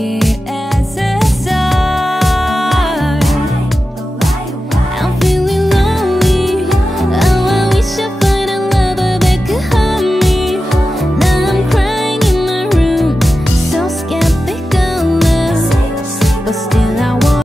again.